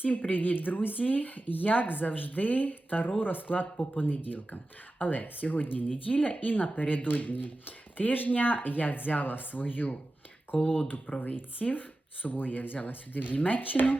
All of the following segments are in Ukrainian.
Всім привіт, друзі! Як завжди, таро розклад по понеділкам. Але сьогодні неділя і напередодні тижня я взяла свою колоду провидців. З собою я взяла сюди в Німеччину.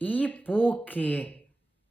І поки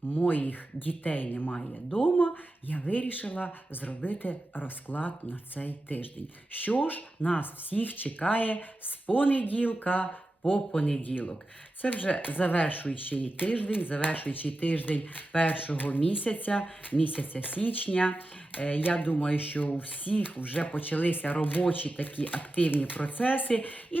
моїх дітей немає вдома, я вирішила зробити розклад на цей тиждень. Що ж нас всіх чекає з понеділка по понеділок. Це вже завершуючий тиждень, завершуючий тиждень першого місяця, місяця січня. Е, Я думаю, що у всіх вже почалися робочі такі активні процеси. І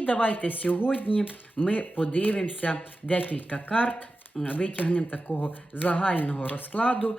давайте сьогодні ми подивимося декілька карт, витягнемо такого загального розкладу.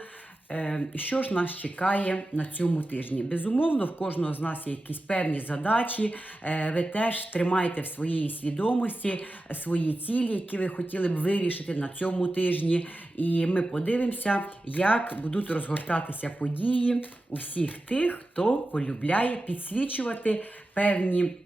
Е, Що ж нас чекає на цьому тижні? Безумовно, в кожного з нас є якісь певні задачі. Е, Ви теж тримаєте в своїй свідомості е, свої цілі, які ви хотіли б вирішити на цьому тижні. І ми подивимося, як будуть розгортатися події у всіх тих, хто полюбляє підсвічувати певні.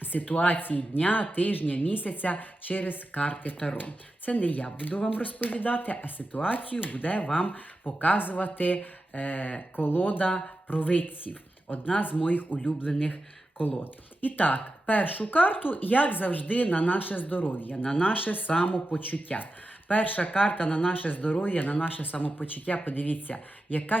Ситуації дня, тижня, місяця через карти Таро. Це не я буду вам розповідати, а ситуацію буде вам показувати е, колода провидців. Одна з моїх улюблених колод. І так, першу карту, як завжди, на наше здоров'я, на наше самопочуття. Перша карта на наше здоров'я, на наше самопочуття. Подивіться, яка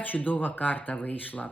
чудова карта вийшла.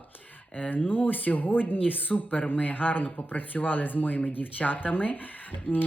Е, Ну, сьогодні супер. Ми гарно попрацювали з моїми дівчатами,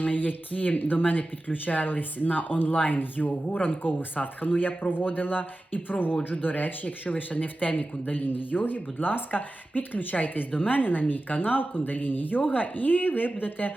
які до мене підключались на онлайн йогу. Ранкову садхану я проводила і проводжу. До речі, якщо ви ще не в темі кундаліні йоги, будь ласка, підключайтесь до мене на мій канал Кундаліні Йога, і ви будете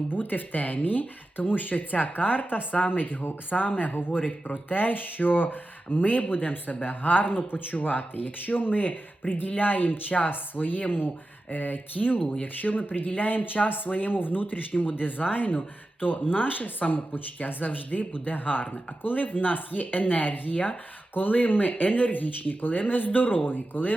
бути в темі, тому що ця карта саме, саме говорить про те, що ми будемо себе гарно почувати. Якщо ми приділяємо час своєму е, тілу, якщо ми приділяємо час своєму внутрішньому дизайну, то наше самопочуття завжди буде гарне. А коли в нас є енергія, коли ми енергічні, коли ми здорові, коли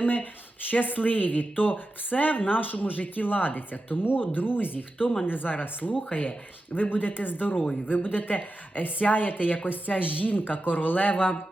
ми щасливі, то все в нашому житті ладиться. Тому, друзі, хто мене зараз слухає, ви будете здорові, ви будете е, сяяти як ось ця жінка, королева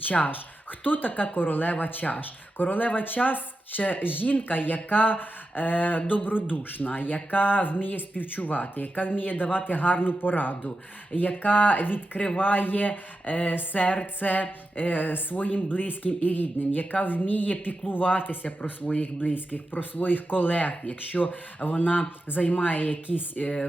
чаш. Хто така королева чаш? Королева чаш це жінка, яка е, добродушна, яка вміє співчувати, яка вміє давати гарну пораду, яка відкриває е, серце е, своїм близьким і рідним, яка вміє піклуватися про своїх близьких, про своїх колег, якщо вона займає якийсь е,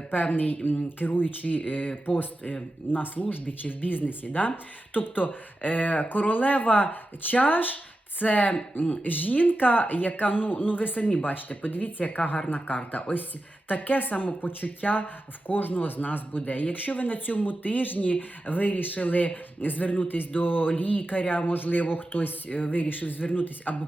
певний м, керуючий е, пост е, на службі чи в бізнесі. Да? Тобто е, королева чаш. Це жінка, яка, ну, ну ви самі бачите, подивіться, яка гарна карта. Ось таке самопочуття в кожного з нас буде. Якщо ви на цьому тижні вирішили звернутись до лікаря, можливо, хтось е, вирішив звернутися або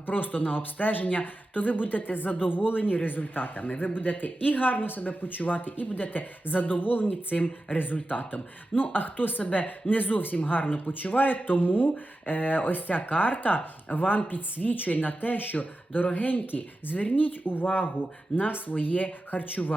просто на обстеження, то ви будете задоволені результатами. Ви будете і гарно себе почувати, і будете задоволені цим результатом. Ну, а хто себе не зовсім гарно почуває, тому е, ось ця карта вам підсвічує на те, що дорогенькі, зверніть увагу на своє харчування,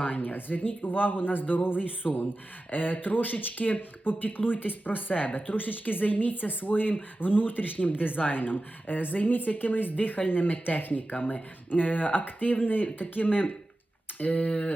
зверніть увагу на здоровий сон, е, трошечки попіклуйтесь про себе, трошечки займіться своїм внутрішнім дизайном, е, займіться якимись дихальними техніками, е, активними такими.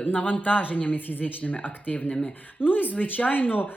Навантаженнями фізичними активними. Ну і, звичайно,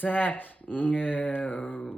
це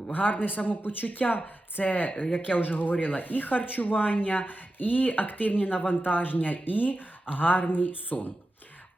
гарне самопочуття. Це, як я вже говорила, і харчування, і активні навантаження, і гарний сон.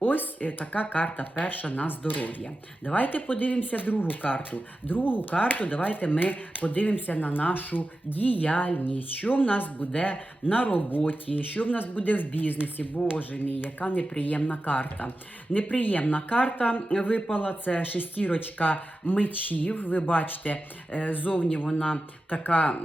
Ось е, така карта перша на здоров'я. Давайте подивимося другу карту. Другу карту давайте ми подивимося на нашу діяльність, що в нас буде на роботі, що в нас буде в бізнесі. Боже мій, яка неприємна карта. Неприємна карта випала це шестірочка мечів. Ви бачите, е, зовні вона така.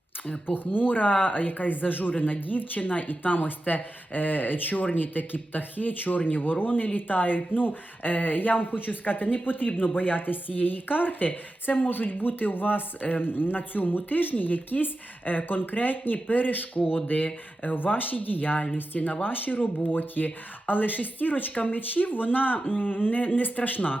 Е, Похмура, якась зажурена дівчина, і там ось те е, чорні такі птахи, чорні ворони літають. Ну, е, я вам хочу сказати, не потрібно боятися цієї карти. Це можуть бути у вас е, на цьому тижні якісь е, конкретні перешкоди е, в вашій діяльності, на вашій роботі. Але шестірочка мечів вона не, не страшна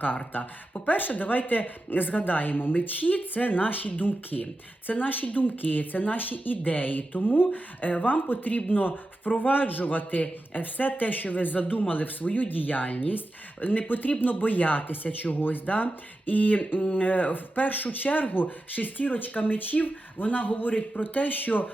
карта. По-перше, давайте згадаємо, мечі це наші думки, це наші думки, це наші ідеї. Тому е, вам потрібно впроваджувати е, все те, що ви задумали в свою діяльність. Не потрібно боятися чогось. Да? І е, в першу чергу шестірочка мечів вона говорить про те, що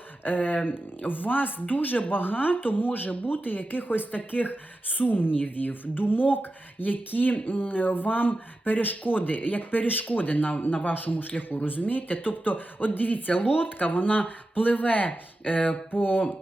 у вас дуже багато може бути якихось таких сумнівів, думок, які вам перешкоди, як перешкоди на, на вашому шляху, розумієте? Тобто, от дивіться, лодка вона пливе е, по.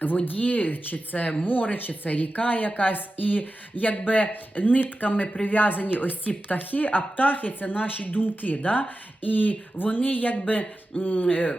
Воді, чи це море, чи це ріка якась, і якби нитками прив'язані ось ці птахи, а птахи це наші думки. Да? І вони якби, е,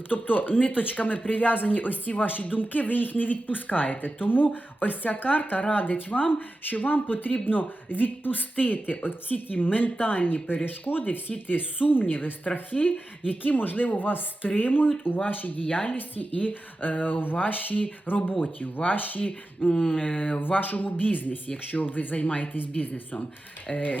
тобто ниточками прив'язані ось ці ваші думки, ви їх не відпускаєте. Тому ось ця карта радить вам, що вам потрібно відпустити оці ті ментальні перешкоди, всі ті сумніви, страхи, які, можливо, вас стримують у вашій діяльності і е, у вашій роботі, у вашій, е, в вашому бізнесі, якщо ви займаєтесь бізнесом. Е,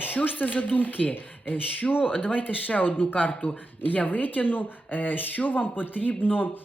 Що ж це за думки? Е, Що давайте ще одну карту я витягну. Що вам потрібно?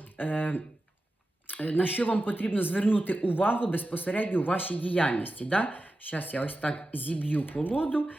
На що вам потрібно звернути увагу безпосередньо у вашій діяльності? Да? Зараз я ось так зіб'ю колоду,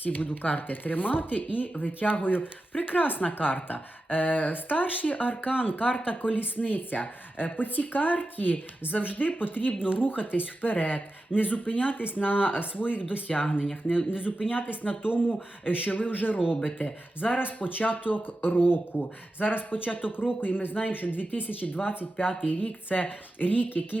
ці буду карти тримати і витягую. Прекрасна карта. Е, старший аркан, карта колісниця. Е, по цій карті завжди потрібно рухатись вперед, не зупинятись на своїх досягненнях, не, не зупинятись на тому, е, що ви вже робите. Зараз початок року. Зараз початок року, і ми знаємо, що 2025 рік це рік, який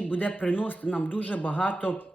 буде приносити нам дуже багато.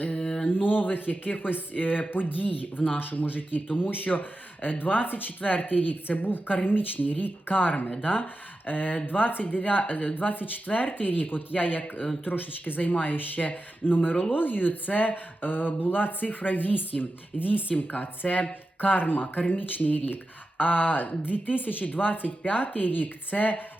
Е, Нових якихось е, подій в нашому житті, тому що е, 24-й рік це був кармічний рік карми. Да? Е, 29, е, 24-й рік, от я як е, трошечки займаюся ще нумерологією, це е, була цифра 8. Вісімка це карма, кармічний рік. А 2025 рік це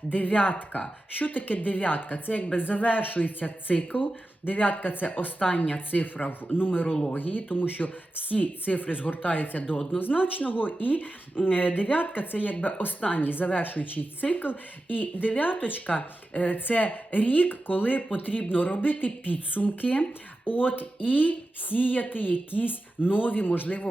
дев'ятка. Що таке дев'ятка? Це якби завершується цикл. Дев'ятка це остання цифра в нумерології, тому що всі цифри згортаються до однозначного. І е, дев'ятка це якби останній завершуючий цикл. І дев'яточка е, це рік, коли потрібно робити підсумки. От і сіяти якісь нові, можливо,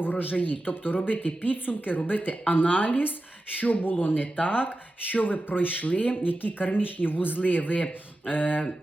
врожаї. Тобто робити підсумки, робити аналіз, що було не так, що ви пройшли, які кармічні вузли ви. Е,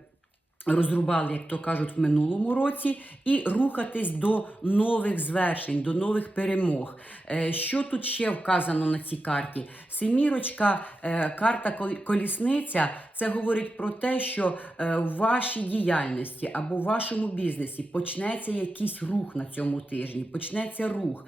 Розрубали, як то кажуть, в минулому році, і рухатись до нових звершень, до нових перемог. Е, Що тут ще вказано на цій карті? Семірочка, е, карта колісниця, це говорить про те, що е, в вашій діяльності або в вашому бізнесі почнеться якийсь рух на цьому тижні, почнеться рух.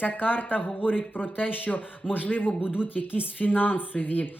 Ця карта говорить про те, що можливо будуть якісь фінансові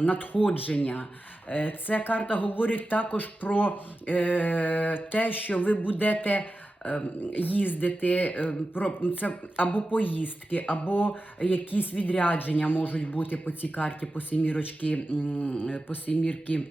надходження. Е, Ця карта говорить також про е, те, що ви будете е, їздити, це або поїздки, або якісь відрядження можуть бути по цій карті, по семірочки, по семірки.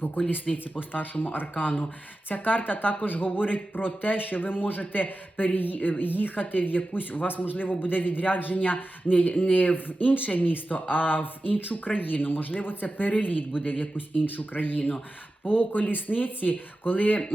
По колісниці, по старшому аркану. Ця карта також говорить про те, що ви можете переїхати в якусь, у вас, можливо, буде відрядження не, не в інше місто, а в іншу країну. Можливо, це переліт буде в якусь іншу країну. По колісниці, коли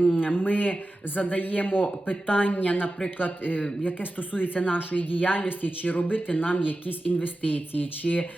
ми задаємо питання, наприклад, е, яке стосується нашої діяльності, чи робити нам якісь інвестиції, чи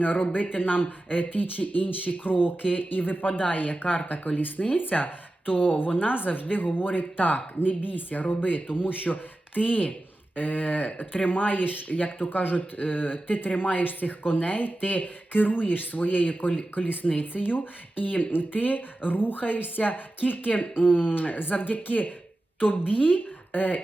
робити нам е, ті чи інші кроки, і випадає карта колісниця, то вона завжди говорить так: не бійся, роби, тому що ти. Е, Тримаєш, як то кажуть, е, ти тримаєш цих коней, ти керуєш своєю колісницею, і ти рухаєшся тільки м, завдяки тобі е,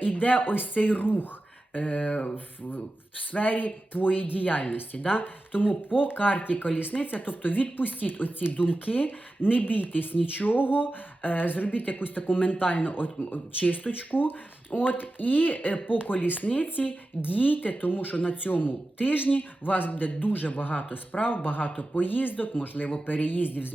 іде ось цей рух. е, в, в сфері твоєї діяльності. Да? Тому по карті колісниця, тобто відпустіть оці думки, не бійтесь нічого, е, зробіть якусь таку ментальну чисточку. От і е, по колісниці дійте, тому що на цьому тижні у вас буде дуже багато справ, багато поїздок, можливо, переїздів з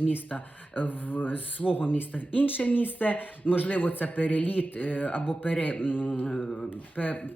міста е, в свого міста в інше місце. Можливо, це переліт е, або пере,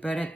пере,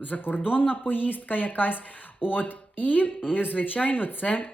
закордонна поїздка якась. От і звичайно, це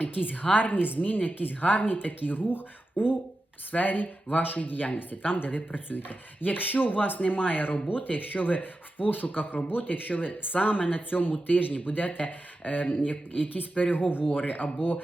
якісь гарні зміни, якийсь гарний такий рух у сфері вашої діяльності, там, де ви працюєте. Якщо у вас немає роботи, якщо ви в пошуках роботи, якщо ви саме на цьому тижні будете е, якісь переговори або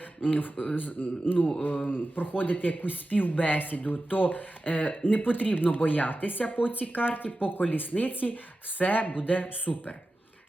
з- ну, е, проходити якусь співбесіду, то е, не потрібно боятися по цій карті, по колісниці, все буде супер.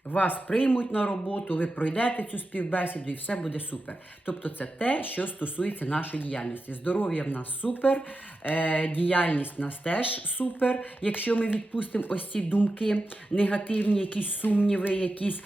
Вас приймуть на роботу, ви пройдете цю співбесіду і все буде супер. Тобто, це те, що стосується нашої діяльності. Здоров'я в нас супер, е, діяльність в нас теж супер. Якщо ми відпустимо ось ці думки, негативні, якісь сумніви, якісь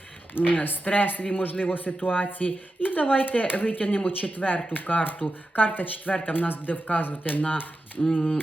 стресові, можливо, ситуації. І давайте витягнемо четверту карту. Карта четверта в нас буде вказувати на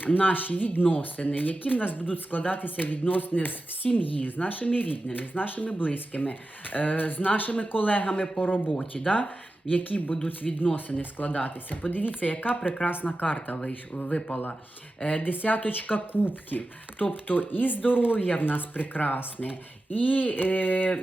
наші відносини, які в нас будуть складатися відносини в сім'ї, з нашими рідними, з нашими близькими, е, з нашими колегами по роботі. Да? Які будуть відносини складатися. Подивіться, яка прекрасна карта випала. Е, Десяточка кубків. Тобто і здоров'я в нас прекрасне, і е,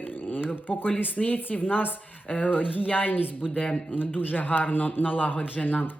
по колісниці в нас е, діяльність буде дуже гарно налагоджена.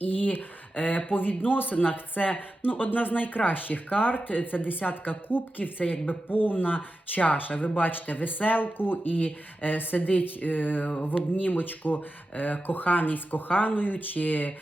І е, по відносинах це ну, одна з найкращих карт. Це десятка кубків, це якби повна чаша. Ви бачите веселку і е, сидить е, в обнімочку е, коханий з коханою чи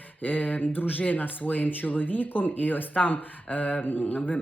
дружина своїм чоловіком. І ось там е,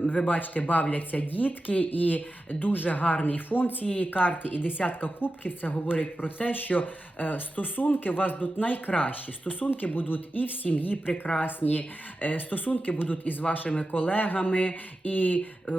ви, бачите, бавляться дітки, і дуже гарний фон цієї карти. І десятка кубків це говорить про те, що е, стосунки у вас будуть найкращі. Стосунки будуть і в сім'ї прекрасні, е, стосунки будуть із вашими колегами, і е,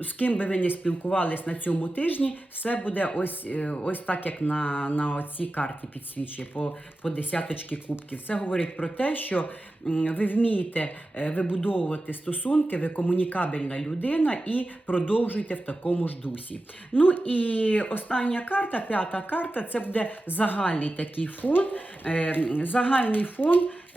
з ким би ви не спілкувались на цьому тижні, все буде ось, е, ось так, як на, на цій карті підсвічує по, по десяточки кубків. Це говорить про те, що м, ви вмієте е, вибудовувати стосунки, ви комунікабельна людина і продовжуйте в такому ж дусі. Ну і остання карта, п'ята карта, це буде загальний такий фон, е, загальний фон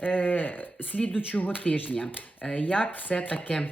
е, слідучого тижня. Як все таке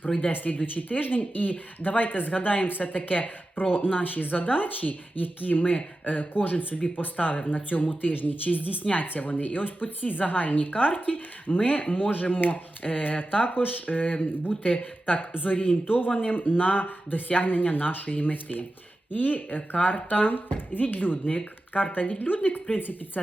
пройде слідучий тиждень. І давайте згадаємо все таке про наші задачі, які ми е, кожен собі поставив на цьому тижні, чи здійсняться вони. І ось по цій загальній карті ми можемо е, також е, бути так зорієнтованим на досягнення нашої мети. І карта відлюдник. Карта відлюдник, в принципі, це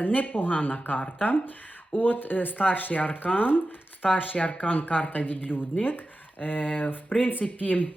непогана карта. От старший аркан, старший аркан, карта відлюдник. Е, в принципі,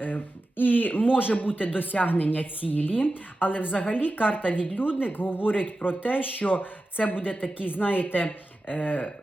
е, і може бути досягнення цілі, але взагалі карта відлюдник говорить про те, що це буде такий, знаєте, е,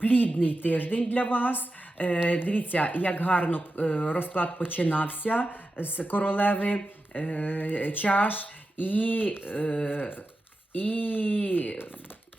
плідний тиждень для вас. Дивіться, як гарно розклад починався з королеви чаш, і, і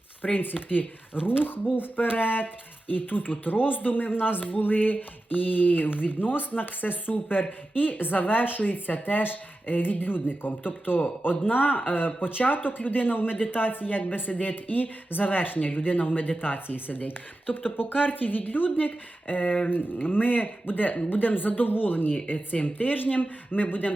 в принципі, рух був вперед. І тут от роздуми в нас були, і в відносинах все супер, і завершується теж е, відлюдником. Тобто одна е, початок людина в медитації якби сидить, і завершення людина в медитації сидить. Тобто по карті відлюдник е, ми будемо задоволені цим тижнем. Ми будемо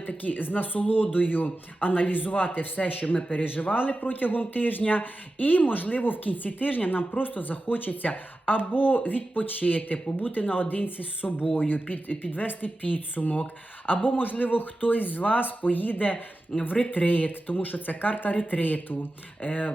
такі з насолодою аналізувати все, що ми переживали протягом тижня. І, можливо, в кінці тижня нам просто захочеться або відпочити, побути наодинці з собою, під, підвести підсумок, або, можливо, хтось з вас поїде в ретрит, тому що це карта ретриту, е,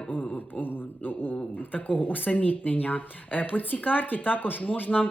такого усамітнення. Е, по цій карті також можна.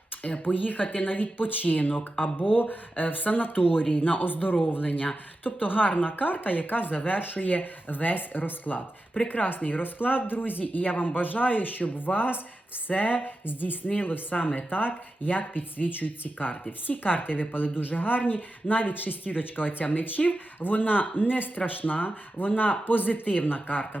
е, Поїхати на відпочинок або е, в санаторій на оздоровлення. Тобто гарна карта, яка завершує весь розклад. Прекрасний розклад, друзі, і я вам бажаю, щоб вас все здійснилось саме так, як підсвічують ці карти. Всі карти випали дуже гарні. Навіть шестірочка оця мечів, вона не страшна, вона позитивна карта.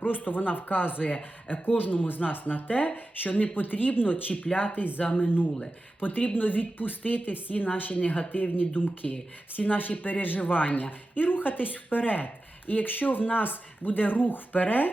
Просто вона вказує е, кожному з нас на те, що не потрібно чіплятись за минуле. Потрібно відпустити всі наші негативні думки, всі наші переживання і рухатись вперед. І якщо в нас буде рух вперед,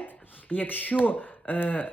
якщо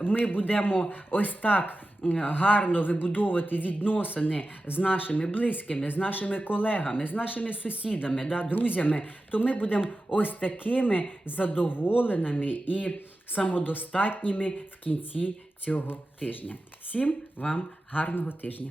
ми будемо ось так гарно вибудовувати відносини з нашими близькими, з нашими колегами, з нашими сусідами, да, друзями, то ми будемо ось такими задоволеними і самодостатніми в кінці цього тижня. Всім вам гарного тижня!